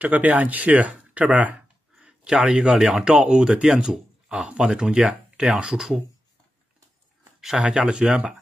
这个变压器这边加了一个两兆欧的电阻啊，放在中间，这样输出。上下加了绝缘板，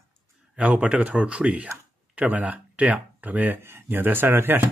然后把这个头处理一下。这边呢，这样准备拧在散热片上。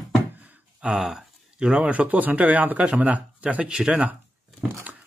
啊，有人问说做成这个样子干什么呢？让它起震呢？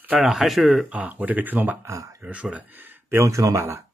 当然还是啊，我这个驱动板啊，有人说了，别用驱动板了。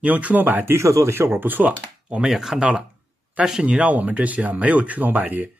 你用驱动板的确做的效果不错，我们也看到了。但是你让我们这些没有驱动板的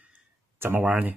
怎么玩呢？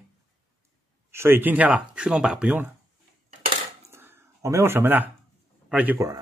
所以今天了，驱动板不用了。我们用什么呢？二极管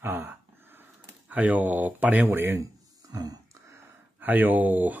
啊，还有八零五零，嗯，还有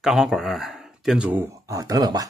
钢簧管、电阻啊等等吧。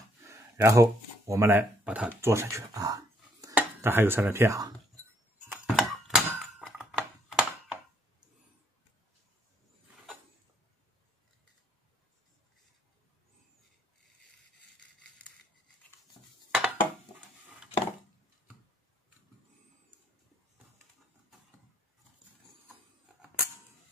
然后我们来把它做上去啊。这还有散热片啊。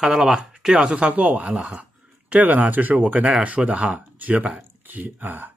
看到了吧？这样就算做完了哈。这个呢，就是我跟大家说的哈，绝版机啊。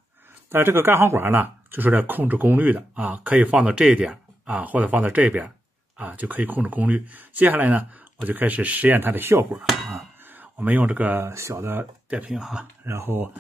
但这个干簧管呢，就是来控制功率的啊，可以放到这一点啊，或者放到这边啊，就可以控制功率。接下来呢，我就开始实验它的效果啊。我们用这个小的电瓶哈，然后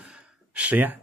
实验。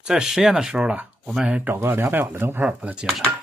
在实验的时候呢，我们找个两百瓦的灯泡把它接上。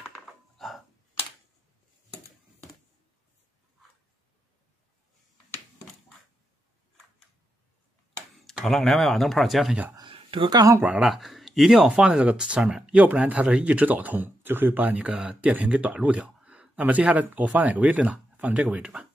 好了，两百瓦灯泡接上去了。这个干簧管呢，一定要放在这个上面，要不然它是一直导通，就会把你个电瓶给短路掉。那么接下来我放哪个位置呢？放在这个位置吧。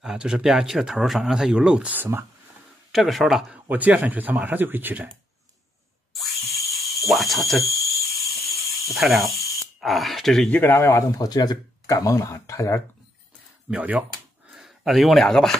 啊，就是变压器的头上，让它有漏磁嘛。这个时候呢，我接上去，它马上就会起针。我操，这太亮了啊！这是一个两百瓦灯泡，直接就干懵了啊，差点秒掉。那就用两个吧。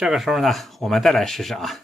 这个时候呢，我们再来试试啊。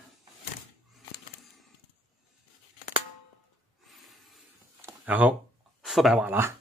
然后四百瓦了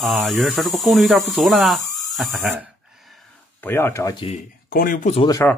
啊！有人说这不功率有点不足了呢？不要着急，功率不足的时候，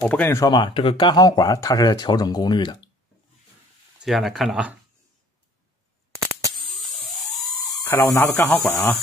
我不跟你说吗？这个干簧管它是调整功率的。接下来看着啊，看着我拿着干簧管啊。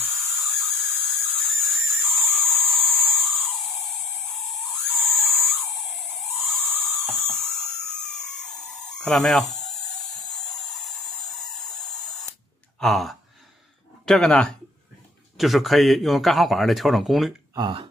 看到没有？啊，这个呢，就是可以用干簧管来调整功率啊。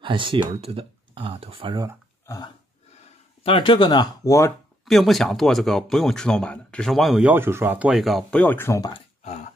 还吸油，觉得啊，都发热了啊。但是这个呢，我并不想做这个不用驱动板的，只是网友要求说做一个不要驱动板的啊。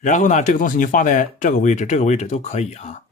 然后呢，这个东西你放在这个位置、这个位置都可以啊。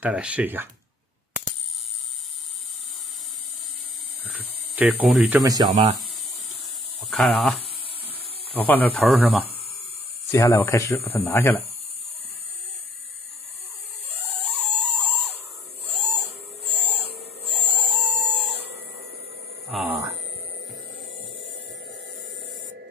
再来试一下，这功率这么小吗？我看啊，我放在头是吗？接下来我开始把它拿下来。啊，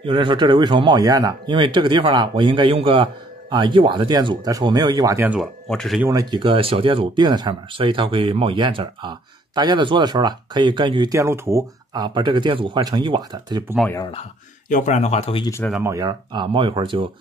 有人说这里为什么冒烟呢？因为这个地方呢，我应该用个。啊，一瓦的电阻，但是我没有一瓦电阻了，我只是用了几个小电阻并在上面，所以它会冒烟字啊。大家在做的时候呢，可以根据电路图啊，把这个电阻换成一瓦的，它就不冒烟了哈。要不然的话，它会一直在那冒烟啊，冒一会儿就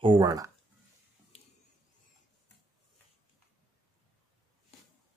over 了。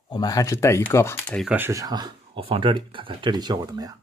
我们还是带一个吧，带一个试试啊。我放这里看看这里效果怎么样。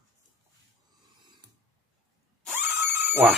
哇，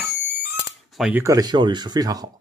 放一个的效率是非常好。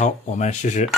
好我们试试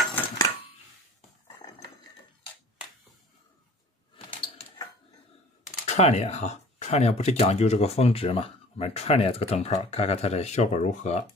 串联哈，串联不是讲究这个峰值嘛？我们串联这个灯泡，看看它的效果如何。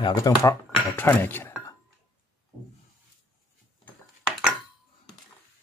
两个灯泡我串联起来了，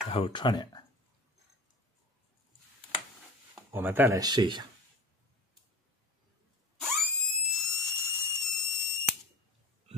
然后串联，我们再来试一下。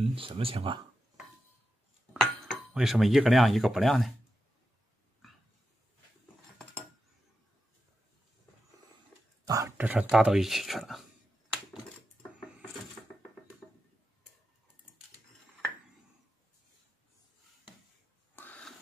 嗯，什么情况？为什么一个亮一个不亮呢？啊，这是搭到一起去了。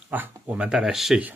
啊，我们再来试一下。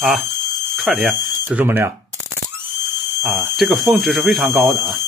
啊，串联就这么亮。这个峰值是非常高的啊！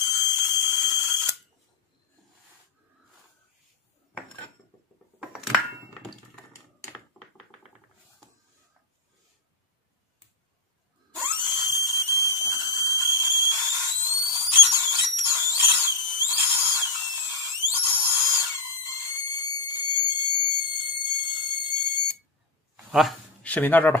好了，视频到这吧。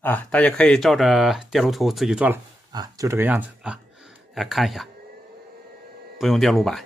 啊，大家可以照着电路图自己做了。啊，就这个样子啊，来看一下，不用电路板。